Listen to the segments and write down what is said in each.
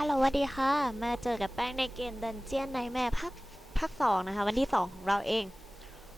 ฮัลโหลสวัสดีค่ะ มาเจอกับแป้งในเกมดันเจียนในแม่ภาคภาคสองนะคะ วันที่สองของเราเอง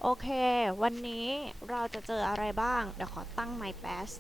โอเค วันนี้เราจะเจออะไรบ้าง เดี๋ยวขอตั้งไมค์แปส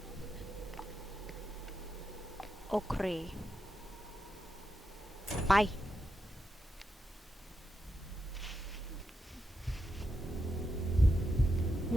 โอเค ไป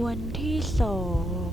วันที่สอง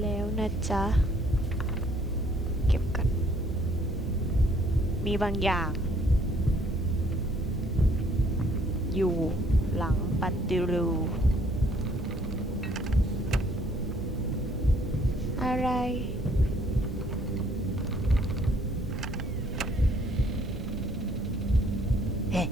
แล้วนะจ๊ะ เก็บกัน มีบางอย่าง อยู่หลังปัตติรูอะไรเฮ้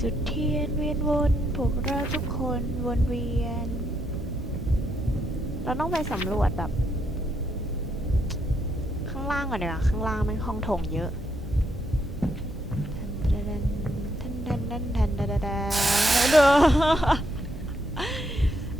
จุดเทียนเวียนวนพวกเราทุกคนวนเวียน เราต้องไปสำรวจแบบข้าง ล่างก่อนดีกว่าข้างล่างมันห้องโถงเยอะ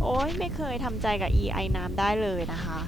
โอ้ยไม่เคยทำใจกับ EI น้ำได้เลยนะคะ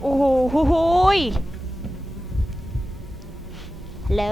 โอ้โหฮัลโหล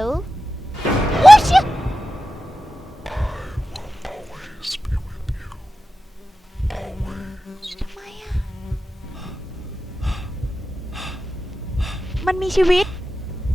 มันมีชีวิต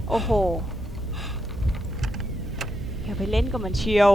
โอ้โหอย่าไปเล่นกับมันเชียว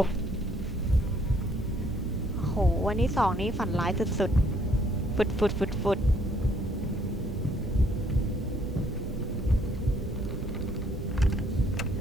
โอ้โห วันนี้สองนี้ฝันร้ายสุดๆ ฟุดฟุดฟุดฟุด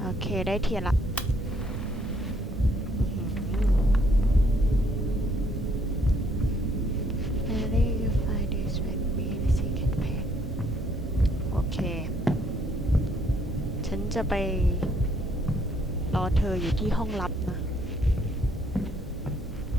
โอเค ได้เทียนละอื้อหือ Maybe you find this with me in the second pen โอเค ฉัน จะไปรอเธออยู่ที่ห้องลับนะ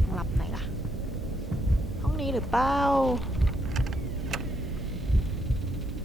ห้องลับไหนล่ะ ห้องนี้หรือเปล่า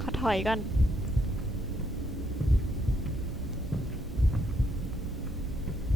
ขอถอยก่อน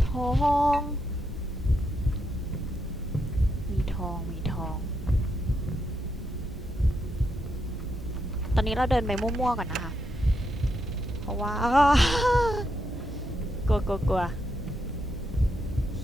ทองมีทอง มีทอง ตอนนี้เราเดินไปมั่วๆก่อนนะคะะว่ากลัวกลัวกลัว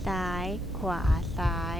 ซ้ายขวาซ้าย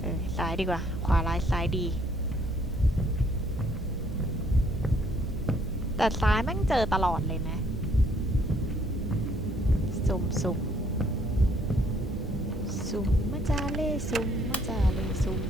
เออซ้ายดีกว่า ขวาร้ายซ้ายดี แต่ซ้ายแม่งเจอตลอดเลยนะ สุ่มสุ่มสุ่มมาจาเล่สุ่มมาจาเล่สุ่ม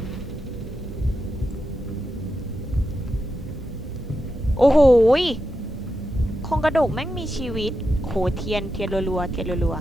โอ้โห ครงกระดูกแม่งมีชีวิตโหเทียนเทียนรัวๆเทียนรัว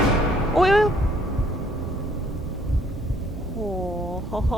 ๆอุ้ยโหโหโห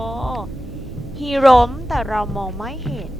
ฮีโร่มแต่เรามองไม่เห็น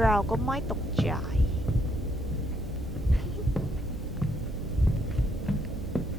เราก็ไม่ตกใจ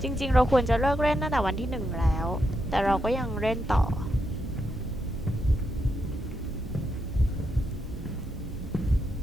จริง ๆ เราควรจะเลิกเล่นตั้งแต่วันที่หนึ่งแล้ว แต่เราก็ยังเล่นต่อ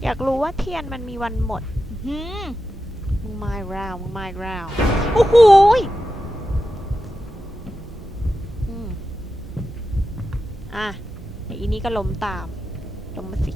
อยากรู้ว่าเทียนมันมีวันหมด หืมมึงมาอีกแล้วมึงมาอีกแล้วโอ้โหยอืมอะเดี๋ยวอีนี้ก็ล้มตามล้มมาสิ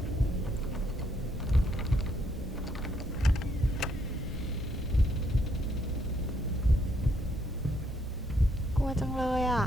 กลัวจังเลยอะ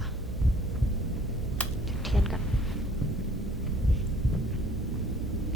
จุดเทียนกัน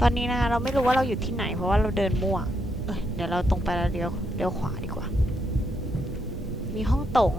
ตอนนี้นะคะเราไม่รู้ว่าเราอยู่ที่ไหนเพราะว่าเราเดินมั่ว เดี๋ยวเราตรงไปแล้วเลี้ยวเลี้ยวขวาดีกว่า มีห้องตง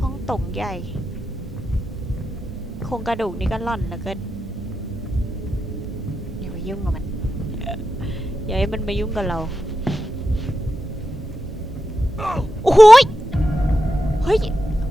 ห้องตงใหญ่โครงกระดูกนี่ก็ล่อนแล้วก็อย่าไปยุ่งกับมันอย่าให้มันมายุ่งกับเราโอ้โหยเฮ้ย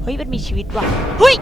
เฮ้ยมันมีชีวิตว่ะเฮ้ย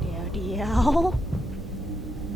เดี๋ยวเดี๋ยว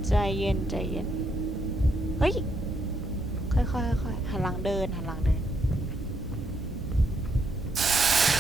ใจเย็นใจเย็นเฮ้ย ค่อยๆค่อยๆหันหลังเดินหันหลังเดิน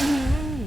อืม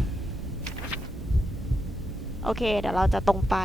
โอเค เดี๋ยวเราจะตรงไป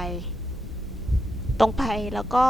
ตรงไปแล้วก็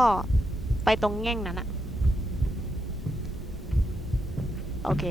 ไปตรงแง่งนั้นอะโอเค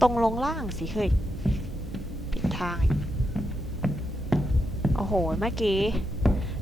ตรงลงล่างสิเฮ้ยทางอีกโอ้โห เมื่อกี้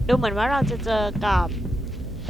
ดูเหมือนว่าเราจะเจอกับ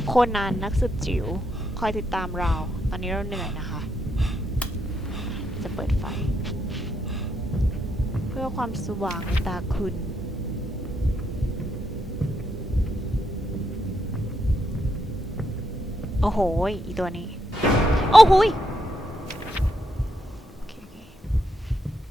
โคนันนักสืบจิ๋วคอยติดตามเรา ตอนนี้เราเหนื่อยนะคะ จะเปิดไฟ เพื่อความสว่างในตาคุณ โอ้โห อีตัวนี้ โอ้โหย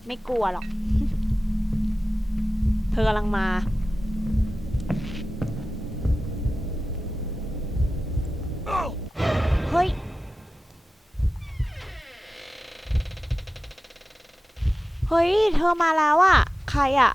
ไม่กลัวหรอก เธอกำลังมา อมาแล้วอะใครอะ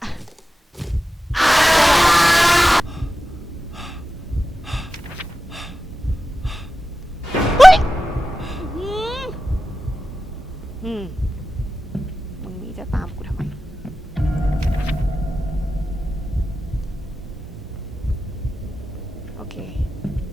เฮ้ยอืมอืมมึงนี่จะตามกูทำไม โอเค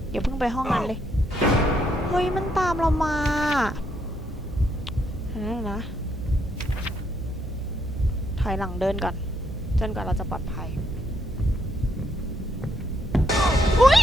เดี๋ยวเพิ่งไปห้องนั้นเลย เฮ้ย มันตามเรามาเห็นไหมนะ ถ อยหลังเดินก่อน จนกว่าเราจะปลอดภัย อุ้ย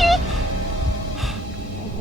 โอ้โห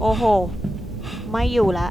โอ้โห ไม่อยู่ละ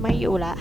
ไม่อยู่ละ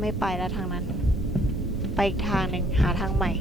ไม่ไปแล้วทางนั้น ไปอีกทางหนึ่งหาทางใหม่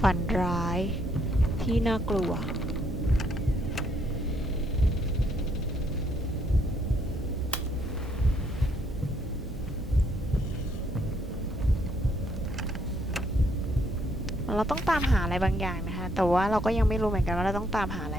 ฝันร้ายที่น่ากลัว เราต้องตามหาอะไรบางอย่างนะคะ แต่ว่าเราก็ยังไม่รู้เหมือนกันว่าเราต้องตามหาอะไร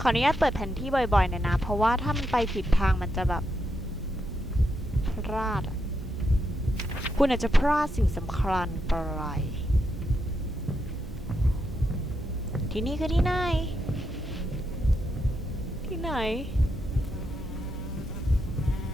ขออนุญาตเปิดแผนที่บ่อยๆหน่อยนะ เพราะว่าถ้ามันไปผิดทางมันจะแบบพลาด คุณอาจจะพลาดสิ่งสำคัญไปที่นี่คือที่ไหน ที่ไหน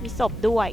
มีศพด้วย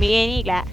มีไอ้นี่อีกแล้ว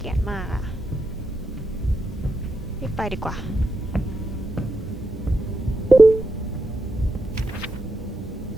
เกลียดมากอะรีบไปดีกว่า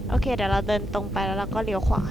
โอเค เดี๋ยวเราเดินตรงไปแล้วเราก็เลี้ยวขวา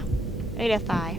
เอ้ยเลี้ยวซ้าย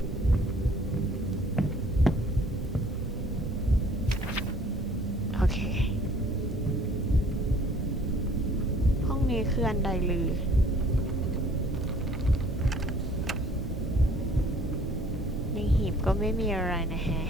โอเค ห้องนี้คืออันใดลือในหีบก็ไม่มีอะไรนะฮะ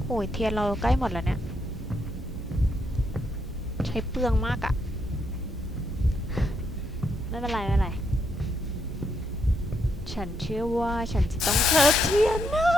โอ้ ยเทียนเราใกล้หมดแล้วเนี่ย ใช้เปลืองมากอะไม่เป็นไรไม่เป็นไร ฉันเชื่อว่าฉันจะต้องเจอเทียนนะ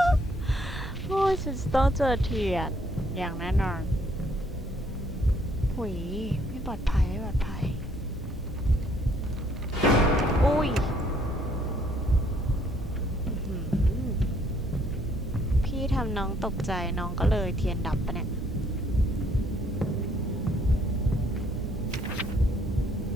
โอ้ยฉันจะต้องเจอเทียน อย่างแน่นอนหุยไม่ปลอดภัยไม่ปลอดภัย อุ้ยอื้อหือพี่ทำ น้องตกใจน้องก็เลยเทียนดับปะเนี่ย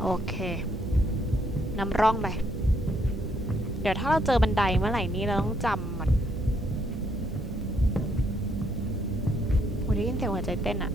โอเคนำร่องไป เดี๋ยวถ้าเราเจอบันไดเมื่อไหร่นี้เราต้องจำมันโอ้ยได้ยินเสียงหัวใจเต้นอะ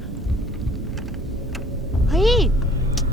เฮ้ย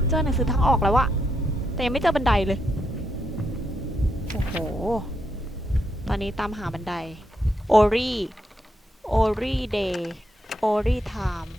เจอหนังสือทางออกแล้วอะแต่ยังไม่เจอบันไดเลย โอ้โห ตอนนี้ตามหาบันได โอรี่ โอรีเดย์โอรีไทม์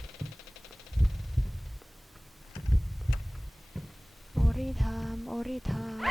โอรีไทม์โอรีไทม์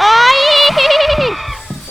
โอ้ย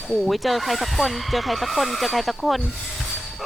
โอ้โหเจอใครสักคน เจอใครสักคน เจอใครสักคน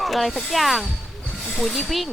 เจออะไรสักอย่างโอ้โหรีบวิ่ง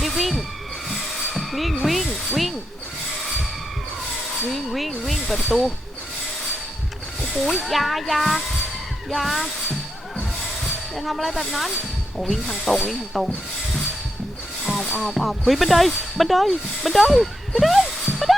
รีบวิ่ง วิ่งวิ่งวิ่ง วิ่งวิ่งวิ่งเปิดประตูโอ้โหยายายาอย่าทำอะไรแบบนั้น โอ้วิ่งทางตรงวิ่งทางตรงอ้อมอ้อมอ้อมเฮ้ยบันไดบันไดบันไดบันไดบันได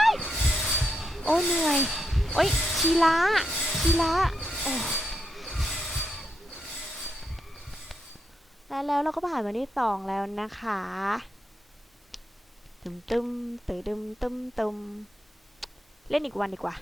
โอ้เหนื่อยโอ้ยชีลาชีลาโอ้และแล้วเราก็ผ่านวันที่สองแล้วนะคะตึมตึมตึมตึมตึมตึมเล่นอีกวันดีกว่า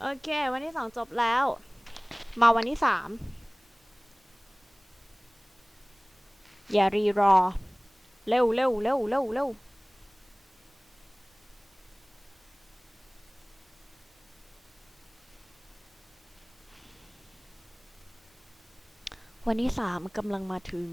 โอเค วันที่สองจบแล้ว มาวันที่สาม อย่ารีรอ เร็วเร็วเร็วเร็วเร็ววันที่สามกำลังมาถึง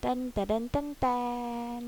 เต้นแต่เต้นเต้นแตน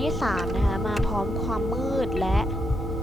ที่สามนะคะมาพร้อมความมืดและ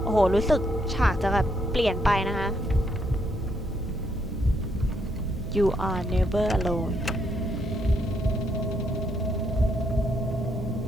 โอ้โห รู้สึกฉากจะแบบเปลี่ยนไปนะคะ You are never alone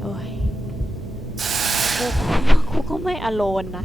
โอ้ยกูกูก็ไม่ alone นะ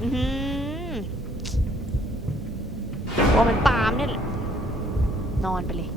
อือว่ามันปามเนี่ยนอนไปเลย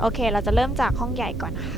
โอเค เราจะเริ่มจากห้องใหญ่ก่อนนะคะ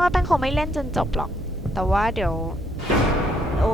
ว่าแป้งคงไม่เล่นจนจบหรอก แต่ว่าเดี๋ยว โอ้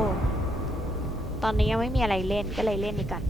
ตอนนี้ยังไม่มีอะไรเล่นก็เลยเล่นดีกัน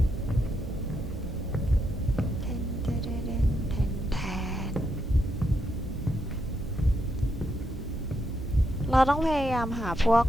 เราต้องพยายามหาพวก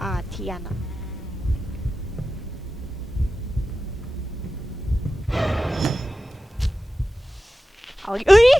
อ่าเทียนอะเอาดิเอ้ย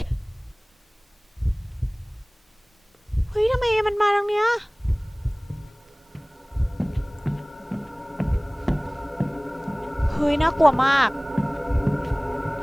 น่ากลัวมาก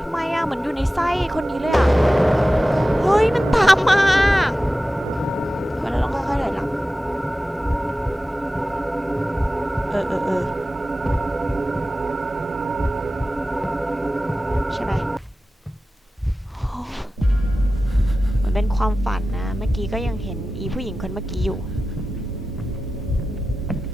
ทำไมอะเหมือนอยู่ในไส้คนนี้เลยอะเฮ้ยมันตามมาเดี๋ยวเราต้องค่อยๆถอยหลังเออเออเออใช่ไหมมันเป็นความฝันนะ เมื่อกี้ก็ยังเห็นอีผู้หญิงคนเมื่อกี้อยู่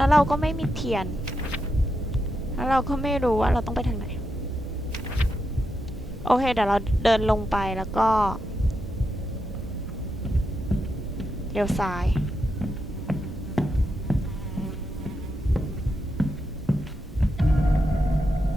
แล้วเราก็ไม่มีเทียน แล้วเราก็ไม่รู้ว่าเราต้องไปทางไหน โอเค เดี๋ยวเราเดินลงไปแล้วก็เลี้ยวซ้าย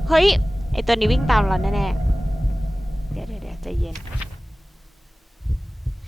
เฮ้ย ไอตัวนี้วิ่งตามเราแน่ๆ เดี๋ยวเดี๋ยวเดี๋ยวใจเย็น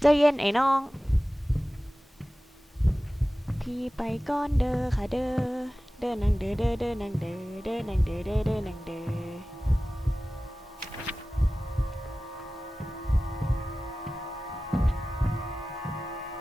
ใจเย็นไอ้น้อง พี่ไปก้อนเด้อค่ะเด้อเด้อนังเด้อเด้อเด้อนังเด้อเด้อนังเด้อเด้อเด้อนังเด้อ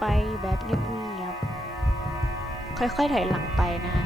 ไปแบบเงียบๆค่อยๆถอยหลังไปนะคะ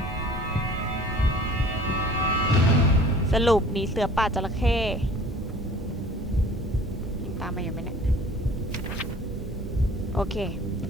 สรุปหนีเสือป่าจระเข้ยังตามมาอยู่ไหมเนี่ยโอเค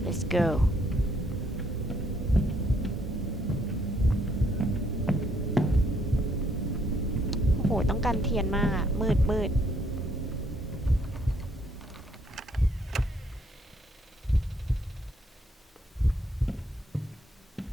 let's go โอ้โหต้องการเทียนมากอะมืดมืด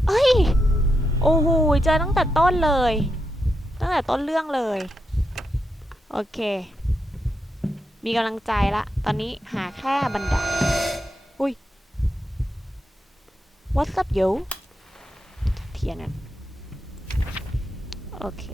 เอ้ย โอ้โห เจอตั้งแต่ต้นเลย ตั้งแต่ต้นเรื่องเลย โอเค มีกำลังใจละ ตอนนี้หาแค่บันไดอุ้ย What's up yo เทียนนั่นโอเค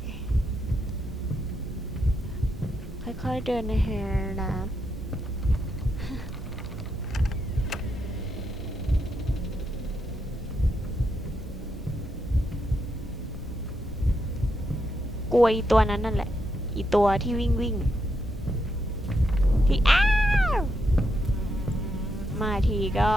ค่อยๆเดินในะฮะนะกลัวอีตัวนั้นนั่นแหละ อีตัวที่วิ่งวิ่งที่อ้าวมาทีก็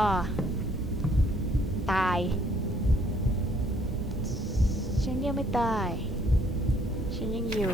ตาย ฉันยังไม่ตาย ฉันยังอยู่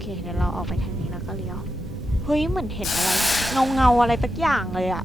เค เดี๋ยวเราออกไปทางนี้แล้วก็เลี้ยว เฮ้ย เหมือนเห็นอะไร เงาเงาอะไรสักอย่างเลยอะ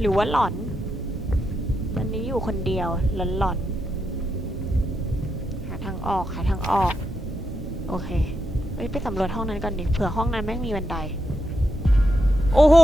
หรือว่าหลอน ตอนนี้อยู่คนเดียวหลอนหลอนหาทางออกหาทางออก โอเคเฮ้ยไปสำรวจห้องนั้นก่อนดิเผื่อห้องนั้นแม่งมีบันได โอ้โห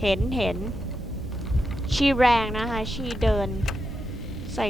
เห็นเห็น ชีแรงนะคะ ชีเดิน ใส่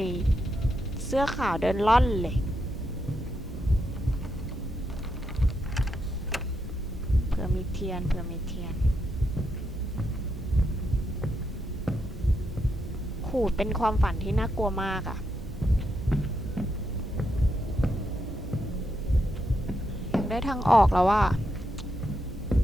สื้อขาวเดินล่อนเลยเพื่อมีเทียนเผื่อมีเทียน ขูดเป็นความฝันที่น่ากลัวมากอะอยากได้ทางออกแล้วว่า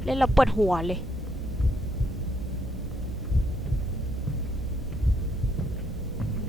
เล่นแล้วปวดหัวเลย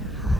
นะคะ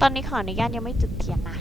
ตอนนี้ขออนุญาตยังไม่จุดเทียนนะ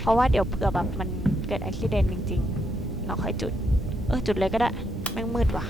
เพราะว่าเดี๋ยวเผื่อแบบมันเกิดอุบิเหตุจริงๆ เราค่อยจุด เออจุดเลยก็ได้ แม่งมืดว่ะ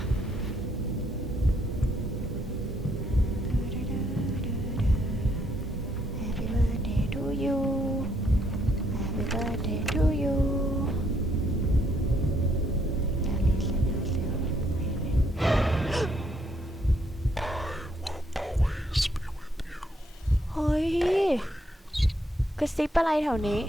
อะไรแถวนี้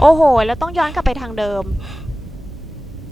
โอ้โห แล้วต้องย้อนกลับไปทางเดิม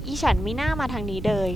อีฉันมีหน้ามาทางนี้เลย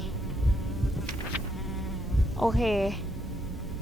โอเค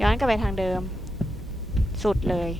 ย้อนกลับไปทางเดิม สุดเลย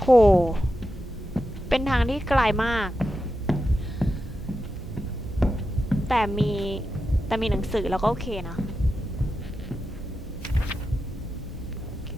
โห เป็นทางที่ไกลมาก แต่มีแต่มีหนังสือแล้วก็โอเคนะโอเค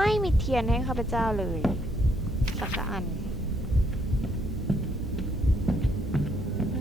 ไม่มีเทียนให้ข้าพเจ้าเลยสักอัน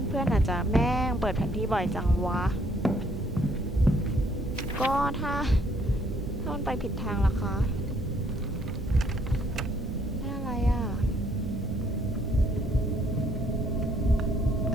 เพื่อนๆอาจจะแม่งเปิดแผนที่บ่อยจังวะ ก็ถ้า ถ้ามันไปผิดทางล่ะคะนั่นอะไรอะ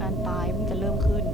การตายมันจะเริ่มขึ้น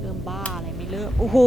เริ่มบ้าอะไรไม่เริ่ม โอ้โห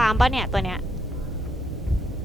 ตามปะเนี่ยตัวเนี้ย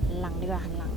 หันหลังดีกว่าหันหลัง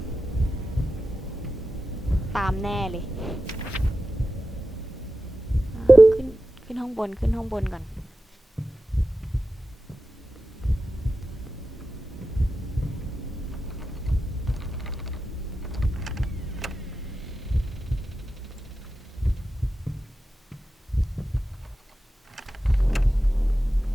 ตามแน่เลยอ่าขึ้นขึ้นห้องบนขึ้นห้องบนก่อน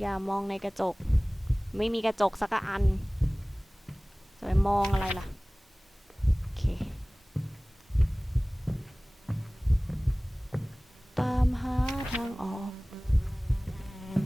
อย่ามองในกระจก ไม่มีกระจกสักอัน จะไปมองอะไรล่ะ โอเค ตามหาทางออก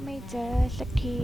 ไม่เจอสักที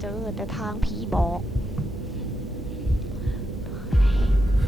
เจอแต่ทางผีบอก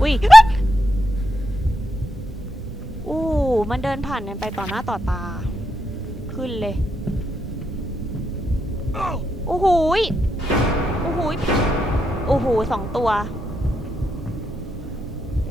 อุ้ยอู้มันเดินผ่านกันไปต่อหน้าต่อตา ขึ้นเลย โอ้โหยโอ้โหยโอ้โหสองตัว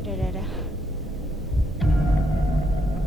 เดี๋ยวเดี๋ยวเดี๋ยว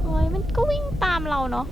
โอ้ยมันก็วิ่งตามเราเนาะ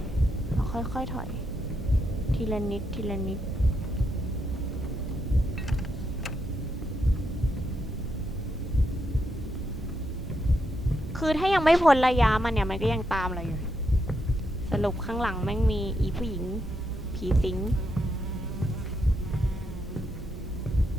เราค่อยๆถอย ทีละนิด ทีละนิดคือถ้ายังไม่พ้นระยะมันเนี่ยมันก็ยังตามเราอยู่ส รุปข้างหลังแม่งมีอีผู้หญิง ผีสิง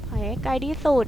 ถอยให้ไกลที่สุด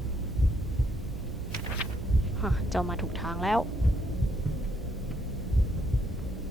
ฮะเจ้ามาถูกทางแล้ว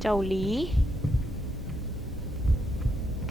เจ้าหลี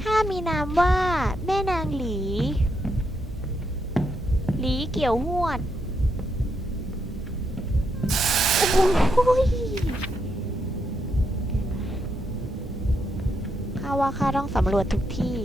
ข้ามีนามว่า แม่นางหลี หลีเกี่ยวหวด โอ้ย ข้าว่าข้าต้องสำรวจทุกที่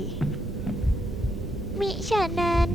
มิฉะนั้น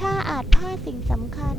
ข้าอาจพลาดสิ่งสำคัญ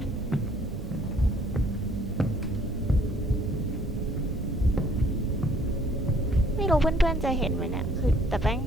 ไม่รู้เพื่อนๆจะเห็นไหมเนี่ยคือแต่แป้ง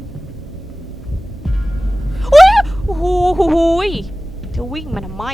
อุ๊ยโอ้โหโอ้โหยจะวิ่งมาทำไม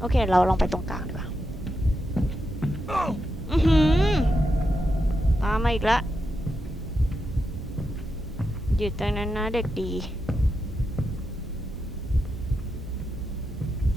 โอเค เราลองไปตรงกลาง หือตามมาอีกแล้วหยุดตรงนั้นนะเด็กดี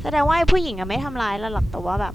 แสดงว่าผู้หญิงอะไม่ทำร้ายเราหรอกแต่ว่าแบบ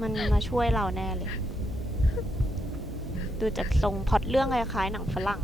มันมาช่วยเราแน่เลย ดูจากทรงพอตเรื่องคล้ายๆหนังฝรั่ง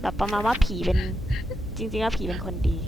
แบบประมาณว่าผีเป็น จริงๆแล้วผีเป็นคนดี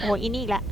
โอ้ยอีนี่อีกแล้ว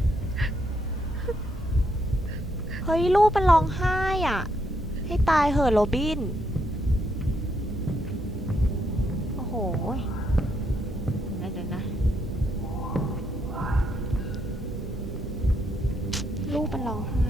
เฮ้ยลูกมันร้องไห้อะ ให้ตายเหอะโรบิน โอ้โหยเดี๋ยวนะลูกมันร้องไห้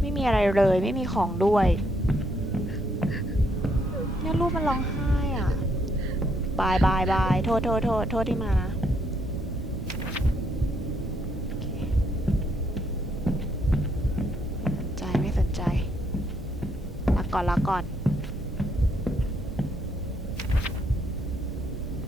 ไม่มีอะไรเลย ไม่มีของด้วยเนี่ยลูกมันร้องไห้อะ บายบายบายโทษโทษโทษโทษที่มานะโอเคไม่สนใจไม่สนใจลา ก่อนลาก่อน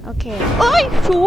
โอเค เอ้ย ชู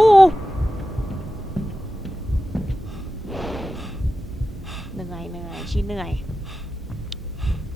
เหนื่อยเหนื่อยชี้เหนื่อย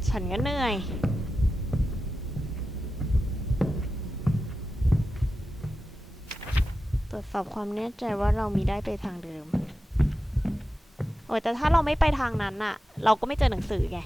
ฉันก็เหนื่อยตรวจสอบความแน่ใจว่าเรามีได้ไปทางเดิม โอ้ยแต่ถ้าเราไม่ไปทางนั้นอะเราก็ไม่เจอหนังสือไง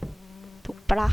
ถูกปะล่ะ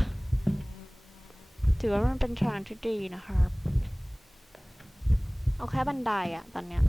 ถือว่ามันเป็นทางที่ดีนะครับเอาแค่บันไดอะตอนเนี้ย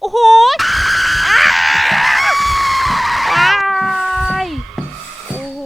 โอ้โหอ้ายโอ้โห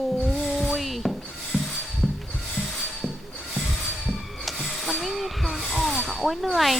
มันไม่มีทางออกอะโอ้ยเหนื่อย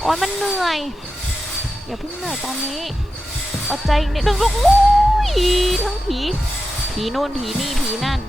โอ้ยมันเหนื่อย อย่าเพิ่งเหนื่อยตอนนี้อดใจอีกนิดนึงลูกโอ้ยทั้งผี ผีนู่นผีนี่ผีนั่น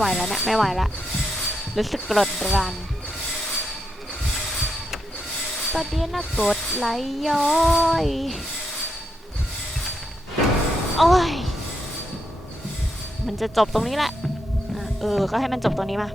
ไม่ไหวแล้วเนี่ยไม่ไหวแล้วรู้สึกกรดรันประเดี๋ยวนะกดไหลย้อยโอ้ยมันจะจบตรงนี้แหละเออ ก็ให้มันจบตรงนี้มา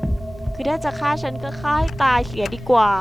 คือถ้าจะฆ่าฉันก็ฆ่าให้ตายเสียดีกว่า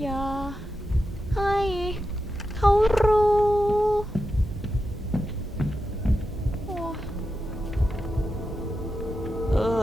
อย่าให้เขารู้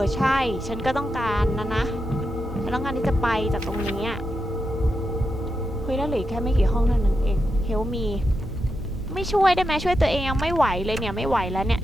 อใช่ ฉันก็ต้องการนะนะ ฉันต้องการที่จะไปจากตรงนี้อะเฮ้ยแล้วเหลือแค่ไม่กี่ห้องเท่านั้นเองเฮลมี ไม่ช่วยได้ไหมช่วยตัวเองยังไม่ไหวเลยเนี่ยไม่ไหวแล้วเนี่ย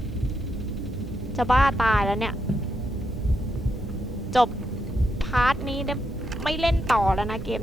จะบ้าตายแล้วเนี่ย จบพาร์ทนี้ได้ไม่เล่นต่อแล้วนะเกม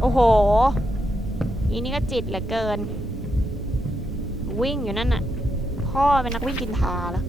โอ้โหอีนี่ก็จิตเหลือเกิน วิ่งอยู่นั่นน่ะ พ่อเป็นนักวิ่งกินทาแล้ว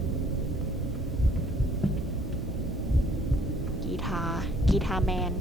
กีทา กีทาแมน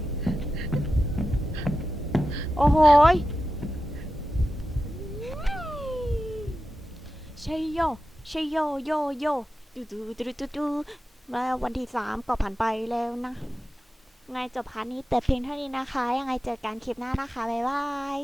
โอ้โหยชัยโยชยโยโยโยดูดูดูดูดูแล้ววันที่สามก็ผ่านไปแล้วนะไงจบพาร์ทนี้แต่เพียงเท่านี้นะคะ ยังไงเจอกันคลิปหน้านะคะ บ๊ายบาย